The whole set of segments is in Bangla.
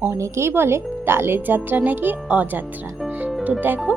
অনেকেই বলে তালের যাত্রা নাকি অযাত্রা। তো দেখো,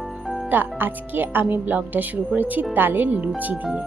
তা আজকে আমি ব্লগটা শুরু করেছি তালের লুচি দিয়ে।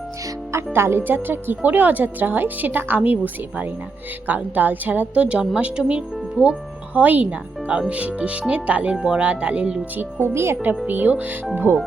আর তালের যাত্রা কি করে অযাত্রা হয় সেটা আমি বুঝতে পারি না। কারণ তাল ছাড়া তো জন্মাষ্টমীর ভোগ হয়ই না। কারণ শ্রীকৃষ্ণের তালের বড়া, তালের লুচি খুবই একটা প্রিয় ভোগ।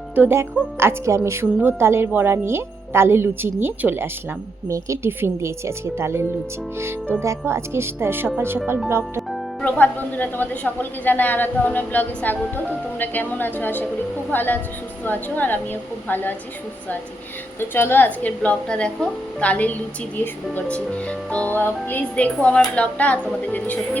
তো দেখো, আজকে আমি সুন্দর তালের বড়া নিয়ে, তালের লুচি নিয়ে চলে আসলাম। মেয়েকে টিফিন দিয়েছি আজকে তালের লুচি। তো দেখো, আজকে সকাল সকাল ব্লগটা প্রভাত বন্ধুরা, তোমাদের সকলকে জানাই আরাধনা ব্লগে স্বাগত। তো তোমরা কেমন আছো? আশা করি খুব ভালো আছো, সুস্থ আছো, আর আমিও খুব ভালো আছি, সুস্থ আছি। তো চলো আজকের ব্লগটা দেখো, তালের লুচি দিয়ে শুরু করছি। তো প্লিজ দেখো আমার ব্লগটা, আর তোমাদের যদি সত্যি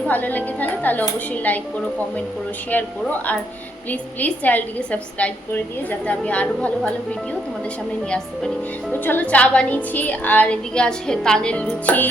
ভালো লেগে থাকে, তাহলে অবশ্যই লাইক করো কমেন্ট করো শেয়ার করো, আর প্লিজ প্লিজ চ্যানেলটিকে সাবস্ক্রাইব করে দিয়ে যাতে আমি আরও ভালো ভালো ভিডিও তোমাদের সামনে নিয়ে আসতে পারি। তো চলো চা বানিয়েছি, আর এদিকে আছে তালের লুচি।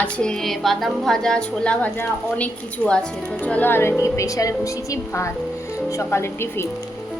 আছে, বাদাম ভাজা, ছোলা ভাজা, অনেক কিছু আছে তো চলো আর এদিকে প্রেশারে বসেছি ভাত, সকালের টিফিন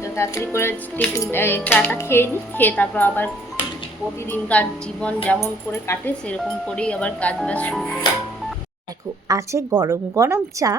তো তাড়াতাড়ি করে টিফিন চাটা খেয়ে নিই খেয়ে তারপর আবার প্রতিদিনকার জীবন যেমন করে কাটে, সেরকম করেই আবার কাজ বাজ শুরু। দেখো, আছে গরম গরম চা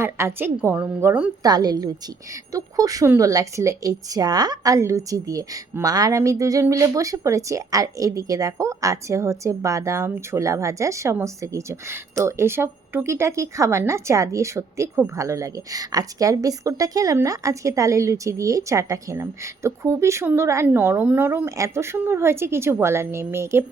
আর আছে গরম গরম তালের লুচি। তো খুব সুন্দর লাগছিল এই চা আর লুচি দিয়ে। মা আর আমি দুজন মিলে বসে পড়েছি আর এদিকে দেখো, আছে হচ্ছে বাদাম, ছোলা ভাজা, সমস্ত কিছু। তো এসব টুকিটাকি খাবার না চা দিয়ে সত্যি খুব ভালো লাগে। আজকে আর বিস্কুটটা খেলাম না, আজকে তালে লুচি দিয়েই চাটা খেলাম। তো খুবই সুন্দর আর নরম নরম এত সুন্দর হয়েছে কিছু বলার নেই। মেয়েকে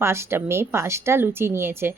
পাঁচটা, মেয়ে পাঁচটা লুচি নিয়েছে।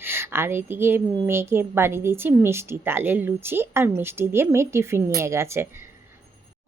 আর এদিকে মেয়েকে বানিয়ে দিয়েছি মিষ্টি, তালের লুচি আর মিষ্টি দিয়ে মেয়ে টিফিন নিয়ে গেছে।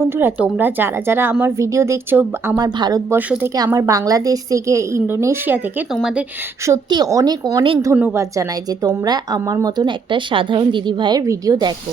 বন্ধুরা, তোমরা যারা যারা আমার ভিডিও দেখছ, আমার ভারতবর্ষ থেকে, আমার বাংলাদেশ থেকে, ইন্দোনেশিয়া থেকে, তোমাদের সত্যি অনেক অনেক ধন্যবাদ জানাই যে তোমরা আমার মতন একটা সাধারণ দিদিভাইয়ের ভিডিও দেখো।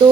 তো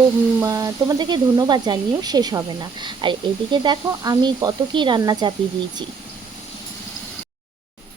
তোমাদেরকে ধন্যবাদ জানিয়েও শেষ হবে না। আর এদিকে দেখো, আমি কত কি রান্না চাপিয়ে দিয়েছি।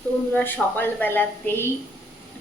তোমরা সকালবেলাতেই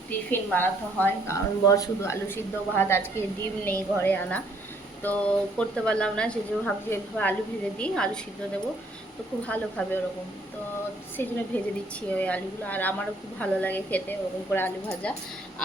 টিফিন বানাতে হয়, কারণ বর শুধু আলু সিদ্ধ ভাত, আজকে ডিম নেই ঘরে আনা। তো করতে পারলাম না, সেই জন্য ভাবছি এভাবে আলু ভেজে দিই, আলু সিদ্ধ দেবো। তো খুব ভালো খাবে ওরকম। তো সেই জন্য ভেজে দিচ্ছি ওই আলুগুলো। আর আমারও খুব ভালো লাগে খেতে ওরকম করে আলু ভাজা।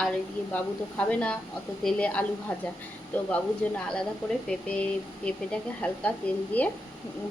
আর এদিকে বাবু তো খাবে না, অত তেলে আলু ভাজা। তো বাবুর জন্য আলাদা করে পেঁপে, পেঁপেটাকে হালকা তেল দিয়ে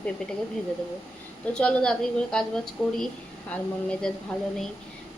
পেঁপেটাকে ভেজে দেবো। তো চলো তাড়াতাড়ি করে কাজ বাজ করি। আর মন মেজাজ ভালো নেই,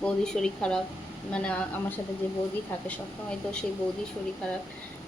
বৌদির শরীর খারাপ। মানে আমার সাথে যে বৌদি থাকে সবসময় তো সেই বৌদির শরীর খারাপ।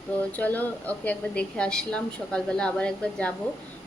তো চলো ওকে একবার দেখে আসলাম, সকালবেলা আবার একবার যাব।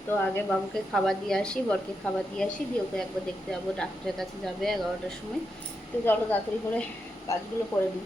তো আগে বাবুকে খাবার দিয়ে আসি, বরকে খাবার দিয়ে আসি, দিয়ে ওকে একবার দেখতে যাব, ডাক্তারের কাছে যাবে এগারোটার সময়। তো চলো তাড়াতাড়ি করে কাজগুলো করে দিই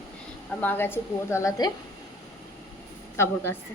আর মা গেছে কুয়োতলাতে, কাপড় কাছে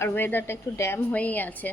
আর ওয়েদারটা একটু ড্যাম হয়েই আছে।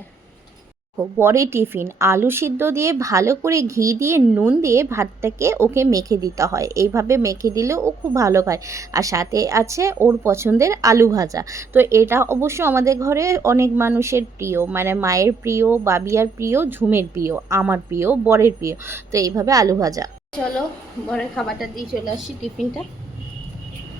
বড়ি টিফিন, আলু সিদ্ধ দিয়ে ভালো করে ঘি দিয়ে নুন দিয়ে ভাতটাকে ওকে মেখে দিতে হয়। এইভাবে মেখে দিলে ও খুব ভালো খায়। আর সাথে আছে ওর পছন্দের আলু ভাজা। তো এটা অবশ্য আমাদের ঘরে অনেক মানুষের প্রিয়। মানে মায়ের প্রিয়, বাবিয়ার প্রিয়, ঝুমের প্রিয়, আমার প্রিয়, বরের প্রিয়। তো এইভাবে আলু ভাজা। চলো, বরের খাবারটা দিয়ে চলে আসি টিফিনটা।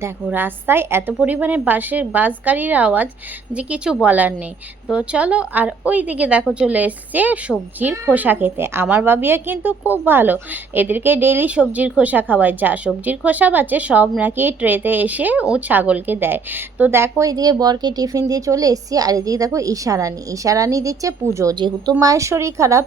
দেখো, রাস্তায় এত পরিমাণে বাসের বাস গাড়ির আওয়াজ যে কিছু বলার নেই। তো চলো, আর ওই দিকে দেখো চলে এসছে সবজির খোসা খেতে। আমার বাবিয়া কিন্তু খুব ভালো। এদেরকে ডেলি সবজির খোসা খাওয়ায়। যা সবজির খোসা বাচ্চে সব নাকি ট্রেতে এসে ও ছাগলকে দেয়। তো দেখো, এদিকে বরকে টিফিন দিয়ে চলে এসছি, আর এদিকে দেখো ঈশারানি ঈশারানি দিচ্ছে পুজো। যেহেতু মায়ের শরীর খারাপ,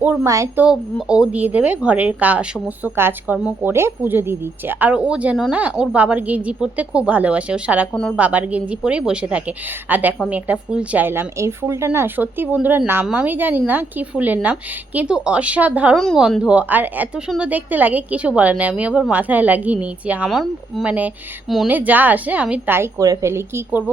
ওর মায়ের তো ও দিয়ে দেবে, ঘরের কা- সমস্ত কাজকর্ম করে পুজো দিয়ে দিচ্ছে। আর ও যেন না, ওর বাবার গেঞ্জি পরতে খুব ভালোবাসে। ও সারাক্ষণ ওর বাবার গেঞ্জি পরেই বসে থাকে। আর দেখো, আমি একটা ফুল চাইলাম। এই ফুলটা না, সত্যি বন্ধুরা, নাম আমি জানি না কি ফুলের নাম, কিন্তু অসাধারণ গন্ধ। আর এত সুন্দর দেখতে লাগে, কিছু বলে না আমি আবার মাথায় লাগিয়ে নিয়েছি। আমার মানে মনে যা আসে, আমি তাই করে ফেলি। কি করব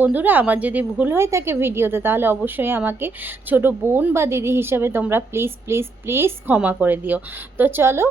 বন্ধুরা? আমার যদি ভুল হয়ে থাকে ভিডিওতে, তাহলে অবশ্যই আমাকে ছোট বোন বা দিদি হিসাবে তোমরা প্লিজ প্লিজ প্লিজ ক্ষমা করে দিও। তো চলো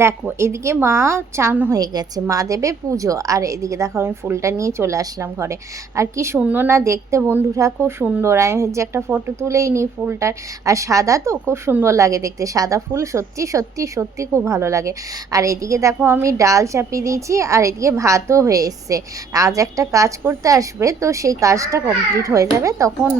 দেখো, এদিকে মা চান হয়ে গেছে, মা দেবে পুজো। আর এদিকে দেখো, আমি ফুলটা নিয়ে চলে আসলাম ঘরে। আর কি সুন্দর না দেখতে বন্ধুরা, খুব সুন্দর। আমি যে একটা ফটো তুলেই নিই ফুলটার। আর সাদা তো খুব সুন্দর লাগে দেখতে। সাদা ফুল সত্যি সত্যি সত্যি খুব ভালো লাগে। আর এদিকে দেখো, আমি ডাল চাপিয়ে দিয়েছি, আর এদিকে ভাতও হয়ে এসছে। আজ একটা কাজ করতে আসবে, তো সেই কাজটা কমপ্লিট হয়ে যাবে, তখন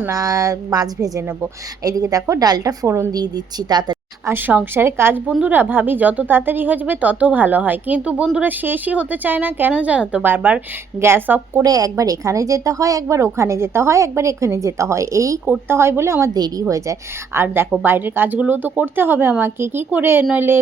মাছ ভেজে নেব। এদিকে দেখো, ডালটা ফোড়ন দিয়ে দিচ্ছি, তাড়াতাড়ি। আর সংসারে কাজ বন্ধুরা, ভাবি, যত তাড়াতাড়ি হয়ে যাবে তত ভালো হয়। কিন্তু বন্ধুরা, শেষই হতে চায় না কেন জানো তো? বারবার গ্যাস অফ করে একবার এখানে যেতে হয়, একবার ওখানে যেতে হয়, একবার এখানে যেতে হয়। এই করতে হয় বলে আমার দেরি হয়ে যায়। আর দেখো, বাইরের কাজগুলোও তো করতে হবে আমাকে। কি করে নইলে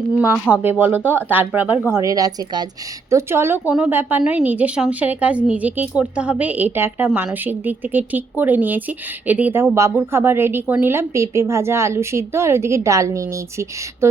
হবে বলো তো? তারপর আবার ঘরের আছে কাজ। তো চলো, কোনো ব্যাপার নয়, নিজের সংসারের কাজ নিজেকেই করতে হবে। এটা একটা মানসিক দিক থেকে ঠিক করে নিয়েছি। এদিকে দেখো, বাবুর খাবার রেডি করে নিলাম। পেঁপে ভাজা, আলু সিদ্ধ, আর ওইদিকে ডাল নিয়ে নিয়েছি। তো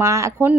মা এখন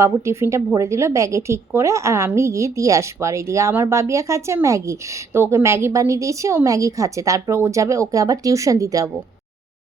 বাবু টিফিনটা ভরে দিল ব্যাগে ঠিক করে আর আমি গিয়ে দিয়ে আসব। আর এদিকে আমার বাবিয়া খাচ্ছে ম্যাগি। তো ওকে ম্যাগি বানিয়ে দিয়েছি, ও ম্যাগি খাচ্ছে। তারপর ও যাবে, ওকে আবার টিউশন দিতে যাব।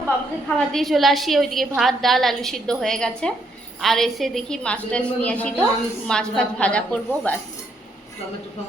বাবুকে খাবার দিয়ে চলে আসি, ওইদিকে ভাত, ডাল, আলু সিদ্ধ হয়ে গেছে। আর এসে দেখি মাছ টাছ নিয়ে আসি তো, মাছ ফাছ ভাজা করব, ব্যাস।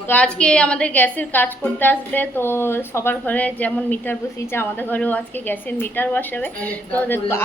তো আজকে আমাদের গ্যাসের কাজ করতে আসবে তো সবার ঘরে যেমন মিটার বসিয়েছে আমাদের ঘরেও আজকে গ্যাসের মিটার বসাবে। তো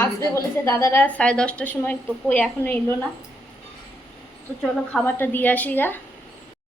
আসবে বলেছে দাদারা সাড়ে দশটার সময় তো কই এখনও এলো না। তো চলো খাবারটা দিয়ে আসি গা।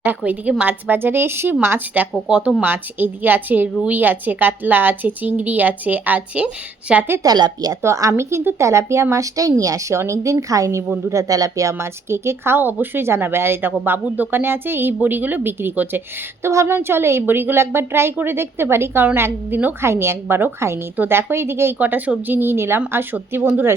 দেখো, এদিকে মাছ বাজারে এসে মাছ দেখো, কত মাছ। এদিকে আছে রুই আছে, কাতলা আছে, চিংড়ি আছে আছে সাথে তেলাপিয়া। তো আমি কিন্তু তেলাপিয়া মাছটাই নিয়ে আসি, অনেকদিন খাইনি বন্ধুরা তেলাপিয়া মাছ। কে কে খাও অবশ্যই জানাবে। আর দেখো, বাবুর দোকানে আছে এই বড়িগুলো বিক্রি করছে। তো ভাবলাম, চলো এই বড়িগুলো একবার ট্রাই করে দেখতে পারি, কারণ একদিনও খাইনি, একবারও খাইনি। তো দেখো, এইদিকে এই কটা সবজি নিয়ে নিলাম। আর সত্যি বন্ধুরা,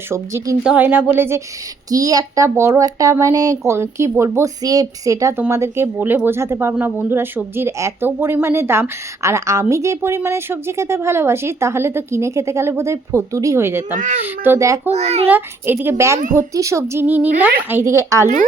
সবজি কিনতে হয় না বলে যে কি একটা বড় একটা মানে ক- বলব সেপ সেটা তোমাদেরকে বলে বোঝাতে পারব না। বন্ধুরা, সবজির এত পরিমাণে দাম, আর আমি যে পরিমাণে সবজি খেতে ভালোবাসি, তাহলে তো কিনে খেতে গেলে বোধহয় ফতুরি হয়ে যেতাম। তো দেখো বন্ধুরা, এদিকে ব্যাগ ভর্তি সবজি নিয়ে নিলাম, এইদিকে আলু।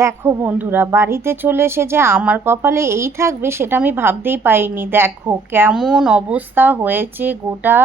দেখো বন্ধুরা, বাড়িতে চলে এসে যে আমার কপালে এই থাকবে সেটা আমি ভাবতেই পারিনি। দেখো কেমন অবস্থা হয়েছে গোটা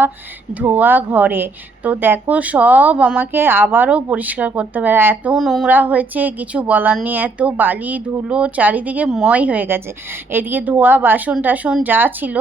ধোয়া ঘরে। তো দেখো, সব আমাকে আবারও পরিষ্কার করতে হবে। এত নোংরা হয়েছে, কিছু বলার নেই। এত বালি, ধুলো, চারিদিকে ময় হয়ে গেছে। এদিকে ধোয়া, বাসন টাসন যা ছিল,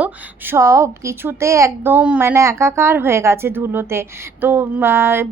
সব কিছুতে একদম মানে একাকার হয়ে গেছে ধুলোতে। তো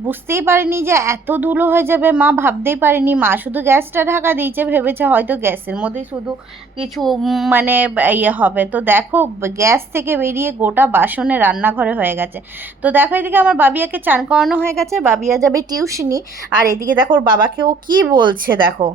বুঝতেই পারিনি যে এত ধুলো হয়ে যাবে। মা ভাবতেই পারিনি। মা শুধু গ্যাসটা ঢাকা দিয়েছে, ভেবেছে হয়তো গ্যাসের মধ্যে শুধু কিছু মানে ইয়ে হবে। তো দেখো, গ্যাস থেকে বেরিয়ে গোটা বাসনে রান্নাঘরে হয়ে গেছে। তো দেখো, এদিকে আমার বাবিয়াকে চান করানো হয়ে গেছে, বাবিয়া যাবে টিউশনি। আর এদিকে দেখো, ওর বাবাকে ও কি বলছে, দেখো।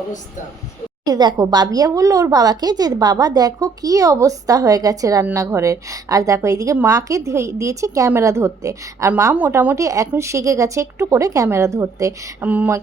অবস্থা। দেখো, বাবিয়া বলল, ওর বাবাকে যে, বাবা দেখো কি অবস্থা হয়ে গেছে রান্নাঘরের। আর দেখো, এইদিকে মাকে দিয়েছি ক্যামেরা ধরতে। আর মা মোটামুটি এখন শিখে গেছে একটু করে ক্যামেরা ধরতে।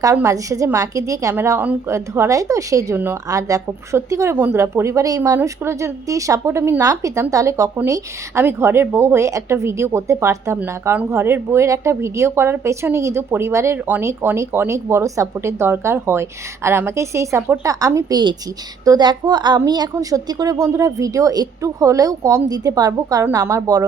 কারণ মাঝে সাঝে মাকে দিয়ে ক্যামেরা অন ধরাই তো সেই জন্য। আর দেখো, সত্যি করে বন্ধুরা পরিবারে এই মানুষগুলো যদি সাপোর্ট আমি না পেতাম, তাহলে কখনোই আমি ঘরের বউ হয়ে একটা ভিডিও করতে পারতাম না। কারণ ঘরের বউয়ের একটা ভিডিও করার পেছনে কিন্তু পরিবারের অনেক অনেক অনেক বড় সাপোর্টের দরকার হয়। আর আমাকে সেই সাপোর্টটা আমি পেয়েছি। তো দেখো আমি এখন সত্যি করে বন্ধুরা ভিডিও একটু হলেও কম দিতে পারব কারণ আমার বড়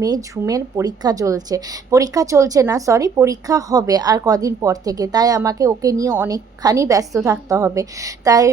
মেয়ে ঝুমের পরীক্ষা চলছে। পরীক্ষা চলছে না সরি পরীক্ষা হবে আর কদিন পর থেকে। তাই আমাকে ওকে নিয়ে অনেকখানি ব্যস্ত থাকতে হবে। তাই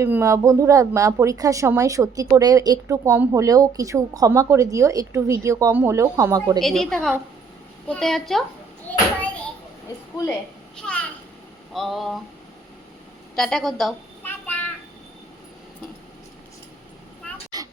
বন্ধুরা পরীক্ষার সময় সত্যি করে একটু কম হলেও কিছু ক্ষমা করে দিও। একটু ভিডিও কম হলেও ক্ষমা করে দিও। এদিকে তাকাও। কোথায় যাচ্ছ? স্কুলে? ও টাটা কর দাও।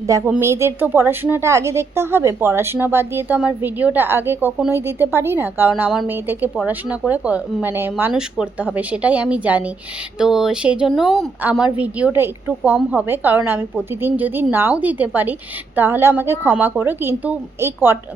দেখো, মেয়েদের তো পড়াশোনাটা আগে দেখতে হবে। পড়াশোনা বাদ দিয়ে তো আমার ভিডিওটা আগে কখনোই দিতে পারি না। কারণ আমার মেয়েদেরকে পড়াশোনা করে মানে মানুষ করতে হবে, সেটাই আমি জানি। তো সেই জন্য আমার ভিডিওটা একটু কম হবে। কারণ আমি প্রতিদিন যদি নাও দিতে পারি, তাহলে আমাকে ক্ষমা করো। কিন্তু এই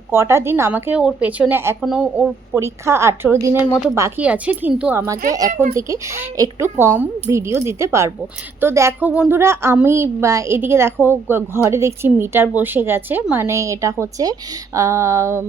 কটা দিন আমাকে ওর পেছনে এখনও ওর পরীক্ষা আঠেরো দিনের মতো বাকি আছে। কিন্তু আমাকে এখন থেকে একটু কম ভিডিও দিতে পারব। তো দেখো বন্ধুরা, আমি এদিকে দেখো গ- ঘরে দেখছি মিটার বসে গেছে মানে এটা হচ্ছে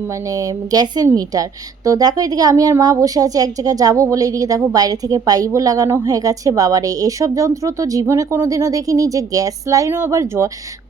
মানে গ্যাসের মিটার। তো দেখো এদিকে আমি আর মা বসে আছি, এক জায়গায় যাব বলে এদিকে দেখো বাইরে থেকে পাইপও লাগানো হয়ে গেছে, বাবারে। এসব যন্ত্র তো জীবনে কোনো দিনও দেখিনি যে গ্যাস লাইনও আবার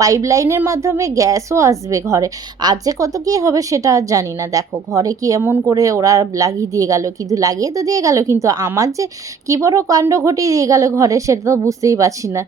পাইপ লাইনের মাধ্যমে গ্যাসও আসবে ঘরে। আর যে কত কী হবে সেটা আর জানি না। দেখো ঘরে কি এমন করে ওরা লাগিয়ে দিয়ে গেল, কিন্তু লাগিয়ে তো দিয়ে গেল, কিন্তু আমার যে কী বড় কাণ্ড ঘটিয়ে দিয়ে গেল ঘরে সেটা তো বুঝতেই পারছি না।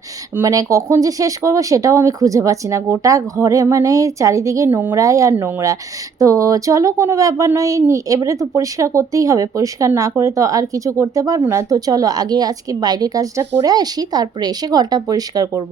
মানে কখন যে শেষ করব সেটাও আমি খুঁজে পাচ্ছি না না। গোটা ঘরে মানে চারিদিকে নোংরাই আর নোংরা। তো চলো কোনো ব্যাপার নয় এবারে তো পরিষ্কার করতেই হবে। পরিষ্কার না করে তো আর কিছু করতে পারব না। তো চলো আগে আজকে বাইরের কাজটা করে আসি, তারপরে এসে ঘরটা পরিষ্কার করব।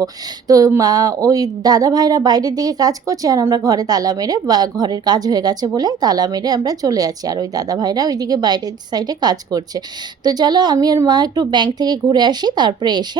তো মা, ওই দাদা ভাইরা বাইরের দিকে কাজ করছে আর আমরা ঘরে তালা মেরে বা ঘরের কাজ হয়ে গেছে বলে তালা মেরে আমরা চলে আছি আর ওই দাদা ভাইরা ওইদিকে বাইরের সাইডে কাজ করছে। তো চলো আমি আর মা একটু ব্যাংক থেকে ঘুরে আসি, তারপরে এসে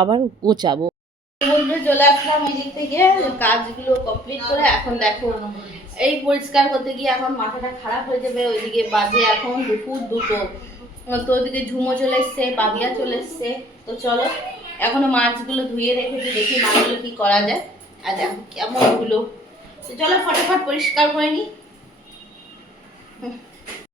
আবার গোছাবো। বন্ধুরা চলে আসলাম এই দিক থেকে। কাজগুলো কমপ্লিট করে এখন দেখো, এই পরিষ্কার করতে গিয়ে এখন মাথাটা খারাপ হয়ে যাবে। ওইদিকে বাজে এখন দুপুর দুটো। তো ওইদিকে ঝুমো চলে এসছে পাবিয়া চলে এসছে। তো চলো, এখনও মাছগুলো ধুয়ে রেখেছি, দেখি মাছগুলো কি করা যায় আর দেখো কেমন তো চলো, ফটাফট পরিষ্কার করে নিই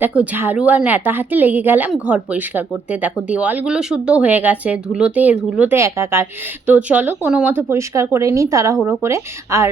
দেখো ঝাড়ু আর নেতা হাতে লেগে গেলাম, ঘর পরিষ্কার করতে। দেখো দেওয়ালগুলো শুদ্ধ হয়ে গেছে, ধুলোতে ধুলোতে একাকার। তো চলো কোনো মতো পরিষ্কার করে নিই, তাড়াহুড়ো করে। আর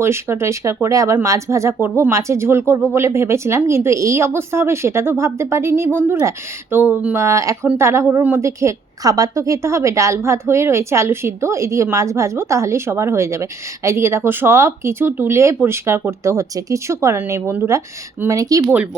পরিষ্কার টরিষ্কার করে আবার মাছ ভাজা করব। মাছের ঝোল করব বলে ভেবেছিলাম, কিন্তু এই অবস্থা হবে সেটা তো ভাবতে পারিনি বন্ধুরা। তো এখন তাড়াহুড়োর মধ্যে খে খাবার তো খেতে হবে, ডাল ভাত হয়ে রয়েছে, আলু সিদ্ধ, এদিকে মাছ ভাজবো তাহলেই সবার হয়ে যাবে। এদিকে দেখো সব কিছু তুলে পরিষ্কার করতে হচ্ছে, কিছু করার নেই বন্ধুরা মানে কি বলব?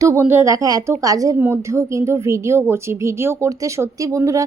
তো বন্ধুরা দেখা এত কাজের মধ্যেও কিন্তু ভিডিও করছি। ভিডিও করতে সত্যি বন্ধুরা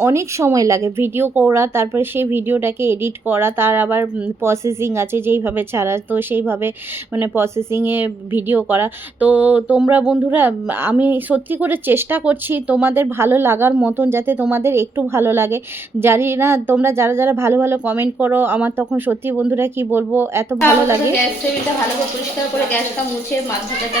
অনেক সময় লাগে। ভিডিও করা তারপরে সেই ভিডিওটাকে এডিট করা তার আবার প্রসেসিং আছে যেইভাবে ছাড়া তো সেইভাবে মানে প্রসেসিংয়ে ভিডিও করা। তো তোমরা বন্ধুরা আমি সত্যি করে চেষ্টা করছি তোমাদের ভালো লাগার মতন যাতে তোমাদের একটু ভালো লাগে। জানি না তোমরা যারা যারা ভালো ভালো কমেন্ট করো আমার তখন সত্যি বন্ধুরা কি বলব এত ভালো লাগে। গ্যাস টেবিলটা ভালো করে পরিষ্কার করে গ্যাসটা মুছে ভাজাটা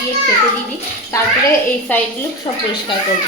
দিয়ে খেতে দিবি। তারপরে এই সাইডগুলো সব পরিষ্কার করব।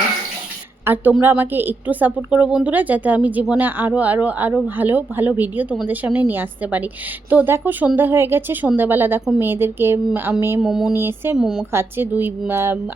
আর তোমরা আমাকে একটু সাপোর্ট করো বন্ধুরা, যাতে আমি জীবনে আরও আরও আরও ভালো ভালো ভিডিও তোমাদের সামনে নিয়ে আসতে পারি। তো দেখো, সন্ধ্যা হয়ে গেছে, সন্ধ্যাবেলা দেখো মেয়েদেরকে আমি মোমো নিয়ে এসে মোমো খাচ্ছে। দুই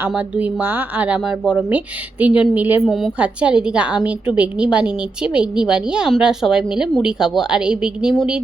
আমার দুই মা আর আমার বড় মেয়ে তিনজন মিলে মোমো খাচ্ছে। আর এদিকে আমি একটু বেগনি বানিয়ে নিচ্ছি। বেগনি বানিয়ে আমরা সবাই মিলে মুড়ি খাব। আর এই বেগনি মুড়ি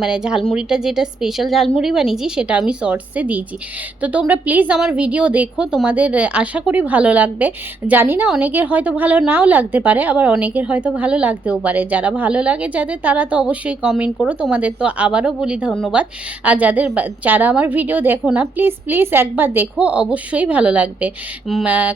মানে ঝালমুড়িটা যেটা স্পেশাল ঝালমুড়ি বানিয়েছি, সেটা আমি শর্টসে দিয়েছি। তো তোমরা প্লিজ আমার ভিডিও দেখো। তোমাদের আশা করি ভালো লাগবে। জানি না, অনেকের হয়তো ভালো নাও লাগতে পারে, আবার অনেকের হয়তো ভালো লাগতেও পারে। যারা ভালো লাগে যাদের, তারা তো অবশ্যই কমেন্ট করো। তোমাদের তো আবারও বলি ধন্যবাদ। আর যাদের যারা আমার ভিডিও দেখো না প্লিজ প্লিজ একবার দেখো, অবশ্যই ভালো লাগবে।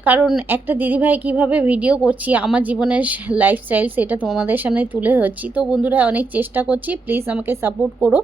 কারণ একটা দিদিভাই কীভাবে ভিডিও করছি, আমার জীবনের লাইফস্টাইল সেটা তোমাদের সামনে তুলে ধরছি। তো বন্ধুরা, অনেক চেষ্টা করছি প্লিজ আমাকে সাপোর্ট করো।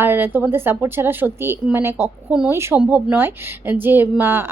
আর তোমাদের সাপোর্ট ছাড়া সত্যি মানে কখনোই সম্ভব নয় যে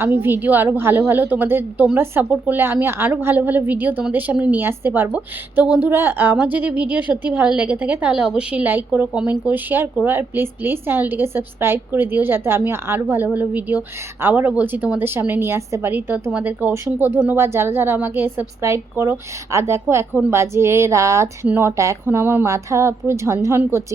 আমি ভিডিও আরও ভালো ভালো তোমাদের, তোমরা সাপোর্ট করলে আমি আরও ভালো ভালো ভিডিও তোমাদের সামনে নিয়ে আসতে পারব। তো বন্ধুরা, আমার যদি ভিডিও সত্যি ভালো লেগে থাকে, তাহলে অবশ্যই লাইক করো কমেন্ট করো শেয়ার করো, আর প্লিজ প্লিজ চ্যানেলটিকে সাবস্ক্রাইব করে দিও যাতে আমি আরও ভালো ভালো ভিডিও আবারও বলছি তোমাদের সামনে নিয়ে আসতে পারি। তো তোমাদেরকে অসংখ্য ধন্যবাদ। যারা যারা আমাকে সাবস্ক্রাইব করো, আর দেখো এখন বাজে রাত নটা, এখন আমার মাথা পুরো ঝনঝন করছে,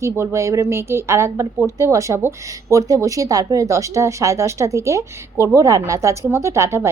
কি বলব? এবারে মেয়েকে আর একবার পড়তে বসাবো, পড়তে বসিয়ে তারপরে দশটা, সাড়ে দশটা থেকে করব রান্না। তো আজকের মতো টাটা বাই